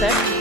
concept